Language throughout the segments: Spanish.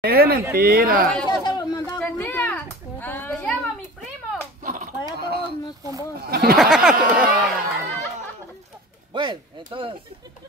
Es mentira. Tía, te llevo a mi primo. Vaya todos nos con vos. Bueno, entonces,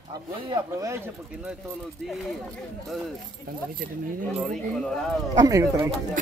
apoye y aproveche porque no es todos los días. Entonces, colorín colorado. Amigo, tranquilo.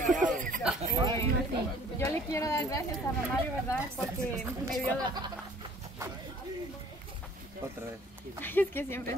Yo le quiero dar gracias a Romario, ¿verdad? Porque me dio la... Otra vez. Es que siempre...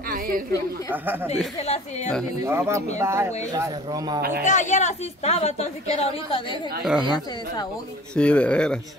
Dísela así, ella tiene No, va, sentimiento, vaya, güey. vaya. Roma, Usted ayer así estaba, tan siquiera ahorita deje que ella se desahogue. Sí, de veras.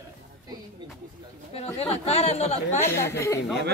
Pero de la cara, no la espalda.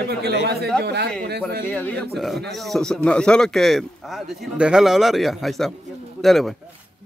porque lo va a hacer llorar por eso. Por aquella día, porque si no, no, solo que decirlo. dejarla hablar y ya, ahí está. Dale pues.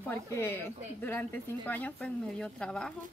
Porque durante cinco años pues me dio trabajo.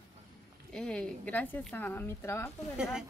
Eh, gracias a mi trabajo, ¿verdad?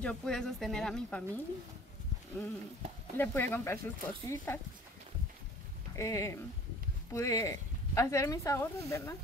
Yo pude sostener a mi familia. Le pude comprar sus cositas. Eh, pude hacer mis ahorros, ¿verdad?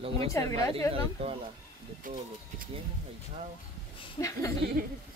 Muchas gracias, ¿no? De, todos los que tienen, ahijados.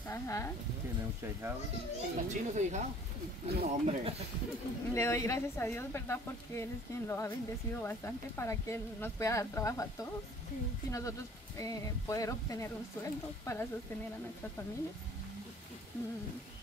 Ajá. Tiene mucho ahijado. Le doy gracias a Dios, ¿verdad? Porque Él es quien lo ha bendecido bastante para que Él nos pueda dar trabajo a todos y nosotros eh, poder obtener un sueldo para sostener a nuestras familias. Mm,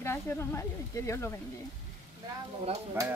Gracias, Romario, y que Dios lo bendiga. Vaya.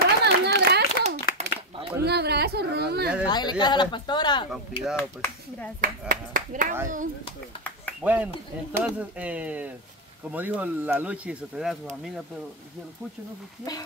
Roma, un abrazo. Un abrazo, Roma. Ya Ay, le despedida, cae a la pastora. Con cuidado, pues. Gracias. Bravo. Bueno, entonces, eh, como dijo la Luchi, se te da a su familia, pero si el cucho no se quiere.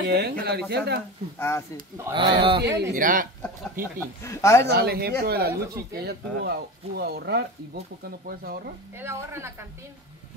¿Quién? ¿Qué ¿La Griselda? Ah, sí. Ah, mira, Titi, A ver, da el ejemplo de la. Luchi que ella tuvo a- pudo ahorrar y vos por qué no puedes ahorrar. Él ahorra en la cantina.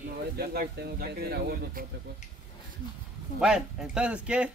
No, yo tengo, tengo que hacer ahorro por otra cosa. Bueno, entonces, ¿qué?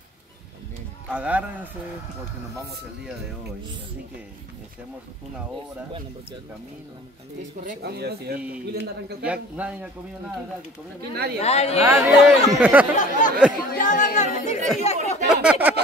Agárrense porque nos vamos el día de hoy. Así que hacemos una hora de camino. Es correcto. Y ya nadie ha comido nada, ¿verdad? ¿Que comió? Nadie.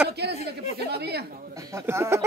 No quiere decir que porque no había. Ah,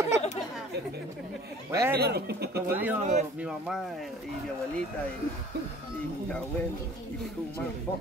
bueno, como dijo mi mamá y mi abuelita y, y mi abuelo y tu mamá. oh,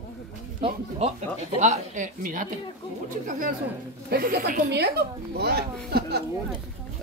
Oh, oh, ah, eh, mírate. Mucho café azul. ¿Eso ya está comiendo?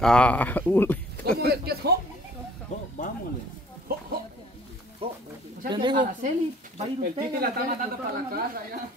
Ah. ¿Cómo es que es ho? vámonos. O sea que Araceli va a ir usted. El la está mandando para la casa ya.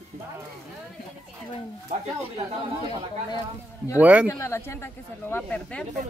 Yo Bueno. diciendo a la chenta que se lo va a perder, pero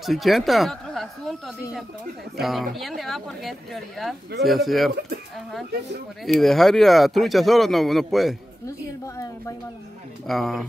Sí, tiene chenta. otros asuntos, dice entonces. Se Ah. le entiende, va, porque es prioridad. Sí, es cierto. Ajá, entonces por eso. Y dejar ir a trucha solo no, no puede. No, si él va, eh, va a llevar la Ah,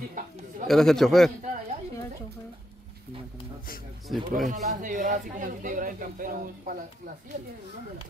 él es el chofer. Sí, el chofer. Sí, pues. No la hace llorar así como si te llorara el campero. Para la, silla tiene el nombre de la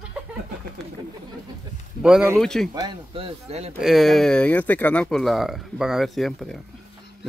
Bueno, Luchi, Bueno, entonces, dale. pues. eh, en este canal pues la van a ver siempre.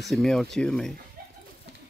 Sin miedo al chisme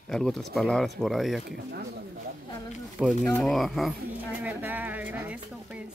y algo otras palabras por ahí. ya que, A los pues ni modo, ajá. De verdad agradezco pues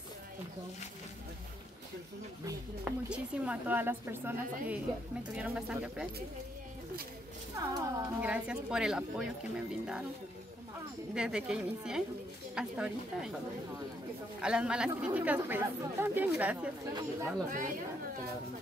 muchísimo a todas las personas que me tuvieron bastante aprecio. Gracias por el apoyo que me brindaron desde que inicié hasta ahorita. A las malas críticas pues también gracias.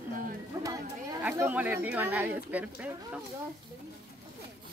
Mm, A como les digo, nadie es perfecto.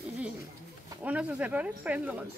Y uno sus errores pues los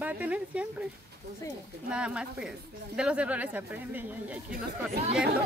va a tener siempre. Nada más pues de los errores se aprende y hay que irlos corrigiendo.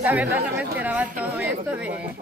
La verdad no me esperaba todo esto de,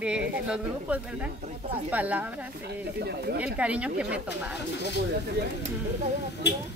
de los grupos, ¿verdad? Sus palabras, eh, el cariño que me tomaron.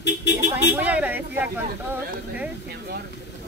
Y estoy muy agradecida con todos ustedes.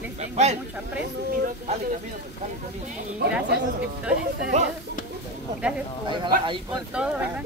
Les tengo mucho aprecio. Y gracias suscriptores. Gracias por, por todo, ¿verdad?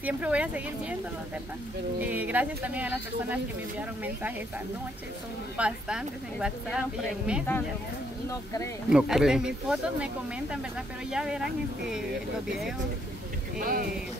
Siempre voy a seguir viéndolos, ¿verdad? Eh, gracias también a las personas que me enviaron mensajes anoche, son bastantes en WhatsApp y en Messenger. No cree. No Hasta en creo. mis fotos me comentan, ¿verdad? Pero ya verán este, los videos. eh,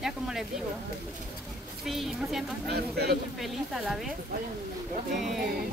ya como les digo, sí, me siento triste y feliz a la vez. Eh,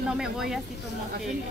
no me voy así como que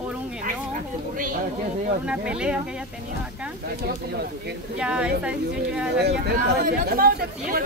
por un enojo, por una pelea que haya tenido acá. Ya esa decisión yo ya la había tomado desde hace tiempo.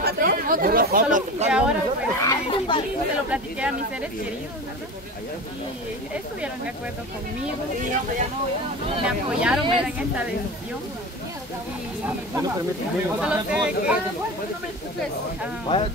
Que ahora pues me decidí, se lo platiqué a mis seres queridos, ¿verdad? Y estuvieron de acuerdo conmigo, me apoyaron ¿verdad? en esta decisión. Y solo sé que ah,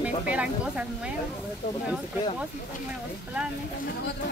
me esperan cosas nuevas, nuevos propósitos, nuevos planes,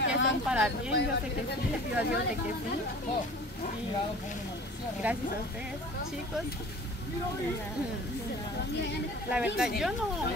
que son para bien. Yo sé que de que sí. Y gracias a ustedes, chicos. La verdad, yo no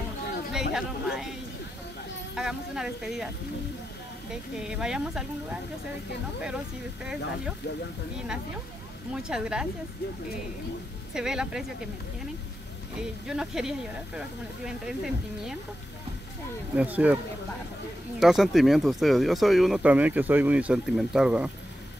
le dije a Roma, "Ey, hagamos una despedida de que vayamos a algún lugar, yo sé de que no, pero si de ustedes salió y nació, muchas gracias. Eh, se ve el aprecio que me tienen. Eh, yo no quería llorar, pero como les digo, entré en sentimiento. Eh, Es cierto. Da sentimiento ustedes. Yo soy uno también que soy muy sentimental, ¿va?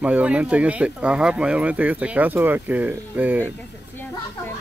Mayormente en este, momento, ajá, ¿verdad? mayormente en este caso, ¿va? que eh, usted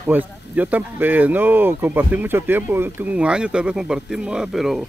pues yo eh, no compartí mucho tiempo, un año tal vez compartimos, ¿va? pero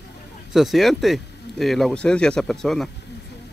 se siente eh, la ausencia de esa persona.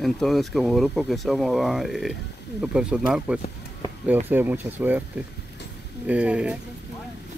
Entonces como grupo que somos. Eh, lo personal, pues le deseo mucha suerte. Eh,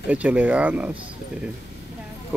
échele ganas.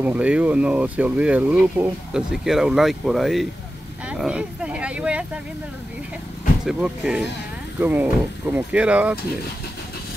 Como le digo, no se olvide del grupo, ni siquiera un like por ahí. Ah, sí, está- ahí voy a estar viendo los videos. Sí, porque como, como quiera,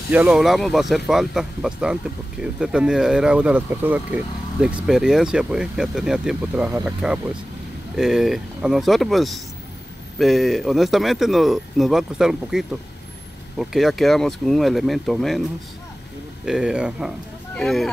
ya lo hablamos, va a hacer falta bastante, porque usted tenía, era una de las personas que de experiencia, pues, ya tenía tiempo de trabajar acá, pues. Eh, a nosotros, pues, eh, honestamente no- nos va a costar un poquito, porque ya quedamos con un elemento menos. Eh, ajá. Eh,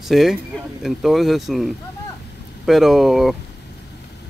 sí, entonces, mm, pero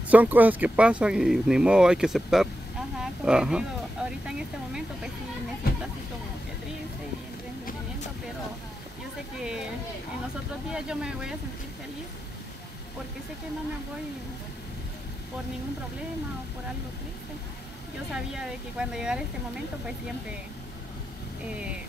son cosas que pasan y ni modo, hay que aceptar. Ajá, como Ajá. digo, ahorita en este momento pues sí me siento así como que triste y en sentimiento, pero yo sé que en los otros días yo me voy a sentir feliz porque sé que no me voy por ningún problema o por algo triste. Yo sabía de que cuando llegara este momento pues siempre eh,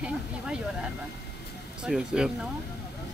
iba a llorar, ¿va? Sí, Porque es ¿quién cierto. no,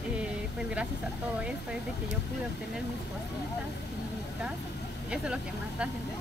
eh, pues gracias a todo esto es de que yo pude obtener mis cositas y mi casa. Eso es lo que más está haciendo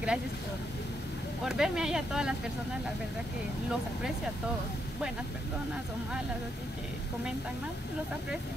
Gracias por, por verme ahí a todas las personas, la verdad que los aprecio a todos, buenas personas o malas, así que comentan mal, los aprecio.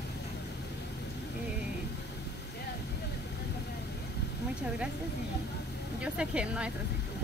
Eh, muchas gracias y yo sé que no es así como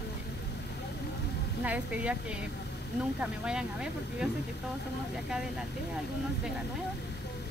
una despedida que nunca me vayan a ver, porque yo sé que todos somos de acá de la aldea, algunos de la nueva,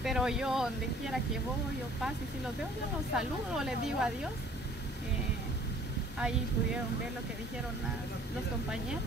pero yo donde quiera que voy o pase, si los veo, yo los saludo, les digo adiós. Eh, ahí pudieron ver lo que dijeron las- los compañeros,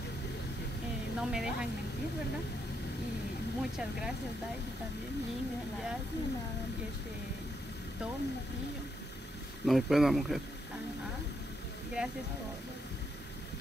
Eh, no me dejan mentir, ¿verdad? Y muchas gracias, Daisy también, Gina, Yasmin, este, Tom, tío. No hay pena, mujer. Ajá. Gracias por,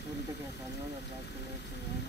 Ahorita que salió, verdad, que le he hecho bueno.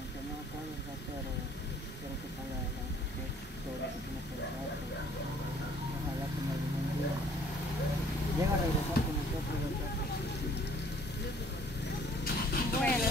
Aunque no acá, verdad, pero quiero que salga adelante, que es todo lo que tiene que lograr, pues, Ojalá que me algún día llegue a regresar con nosotros, verdad. Bueno,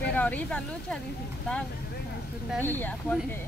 pero ahorita lucha a disfrutar de su día, porque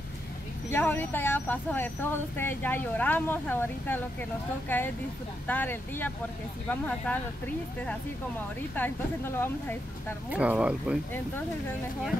ya ahorita ya pasó de todo, ustedes ya lloramos, ahorita lo que nos toca es disfrutar el día, porque si vamos a estar tristes así como ahorita, entonces no lo vamos a disfrutar mucho. Cabal, pues. Entonces es mejor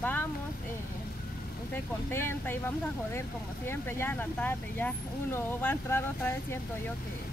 vamos, eh, usted contenta y vamos a joder como siempre, ya en la tarde, ya uno va a entrar otra vez, siento yo que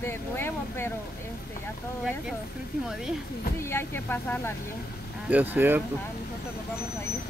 de nuevo, pero este, a todo ya que es eso, el último día. sí hay que pasarla bien. Ya es cierto. Ajá, nosotros nos vamos a ir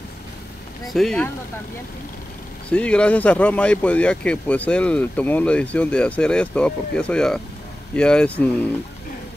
Sí. también, sí. Sí, gracias a Roma ahí, pues ya que pues él tomó la decisión de hacer esto, ¿va? porque eso ya, ya es, mm,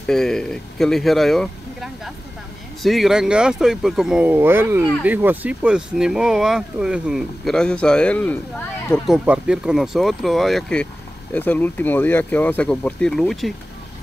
eh, ¿qué le dijera yo? Un gran gasto también. Sí, gran gasto y pues como él dijo así, pues ni modo, ¿va? Entonces, mm, gracias a él por compartir con nosotros, ¿va? ya que es el último día que vamos a compartir Luchi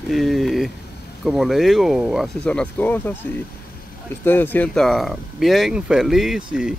y como le digo, así son las cosas y usted se sienta bien, feliz y,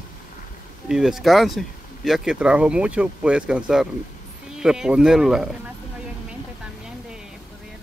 y descanse, ya que trabajó mucho, puede descansar. Sí, reponer eso la- es lo que más tengo yo en mente también de poder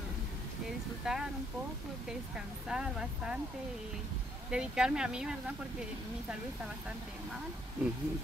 disfrutar un poco, descansar bastante, y dedicarme a mí, ¿verdad? Porque mi salud está bastante mal. Ujú.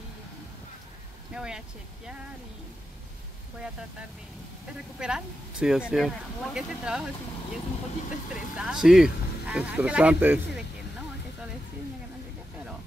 me voy a chequear y voy a tratar de, de recuperar. Sí, es cierto. Porque este trabajo es, es un poquito estresado. Sí, Ajá, estresante Que la es. gente dice de que no, que solo es chisme, que no sé qué, pero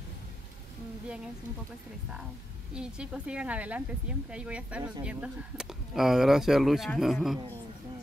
bien es un poco estresado. Y chicos, sigan adelante siempre, ahí voy a estarlos Gracias, viendo. Ah, gracias. Ajá. Sí,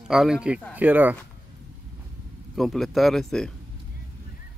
Alguien que quiera completar este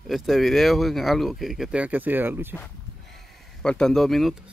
este video en algo que, que tenga que decir a Luchi. Faltan dos minutos.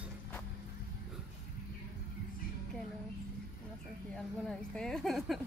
Que no, no sé si alguna de ustedes.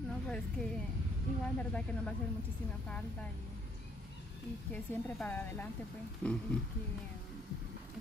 No, pues que igual, verdad que nos va a hacer muchísima falta y, y que siempre para adelante, pues. Ujú. Y que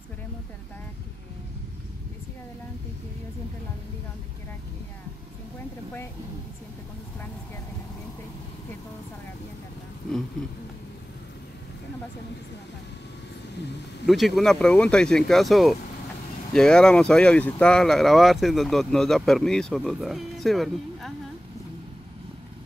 esperemos, verdad, que, que siga adelante y que Dios siempre la bendiga donde quiera que ella se encuentre, pues, y siempre con sus planes que ella tenga en mente, que todo salga bien, ¿verdad? Y que nos va a hacer muchísima falta. Luchi, una pregunta, y si en caso llegáramos ahí a visitarla, a grabarse, nos, nos- nos da permiso, nos da... Sí, ¿verdad? Ajá.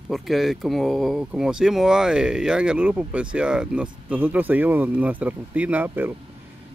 Porque como, como decimos ah, eh, ya en el grupo, pues ya nos- nosotros seguimos nuestra rutina, pero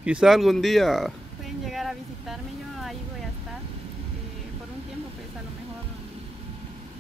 quizá algún día... Pueden llegar a visitarme, yo ahí voy a estar eh, por un tiempo, pues a lo mejor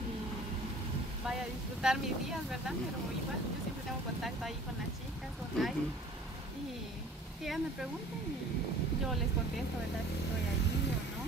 mm, vaya a disfrutar mis días, ¿verdad? Pero igual yo siempre tengo contacto ahí con las chicas, con Ay, y que ellas me pregunten y yo les contesto, ¿verdad? Si estoy allí o no.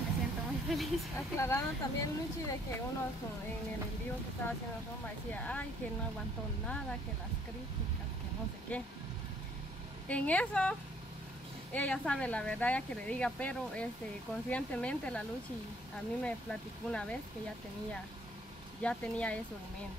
Y me siento muy feliz. Aclararon también, Luchi, de que uno en el envío que estaba haciendo Roma decía, ay, que no aguantó nada, que las críticas, que no sé qué. En eso, ella sabe la verdad, ya que le diga, pero este, conscientemente la Luchi a mí me platicó una vez que ya tenía, ya tenía eso en mente.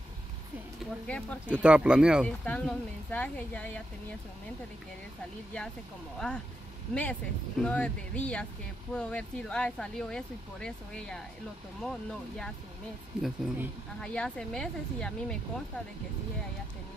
Sí. ¿Por qué? Porque Ya estaba planeado. están los mensajes, ya ella tenía en mente de querer salir ya hace como ah, meses, no de días, que pudo haber sido, ah, salió eso y por eso ella lo tomó, no, ya hace meses. ya sé, Ajá, ya hace meses y a mí me consta de que sí, ella ya tenía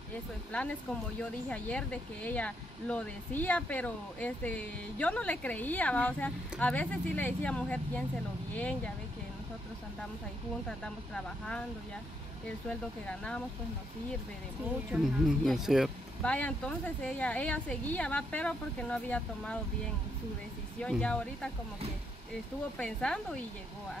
eso en planes, como yo dije ayer, de que ella lo decía, pero este, yo no le creía, ¿va? o sea, a veces sí le decía, mujer, piénselo bien, ya ve que nosotros andamos ahí juntas, andamos trabajando, ya el sueldo que ganamos pues nos sirve de mucho. Es cierto. Vaya, entonces ella, ella seguía, va, pero porque no había tomado bien su decisión, ya ahorita como que estuvo pensando y llegó a...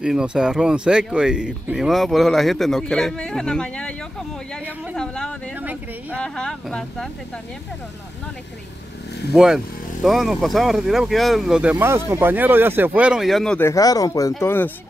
Y nos agarró en seco y ni modo, por eso la gente no Sí, cree. me dijo en la mañana, yo como ya habíamos hablado de eso. No me creía. Ajá, bastante también, pero no, no le creí. Bueno, todos nos pasamos a retirar porque ya los demás compañeros ya se fueron y ya nos dejaron, pues entonces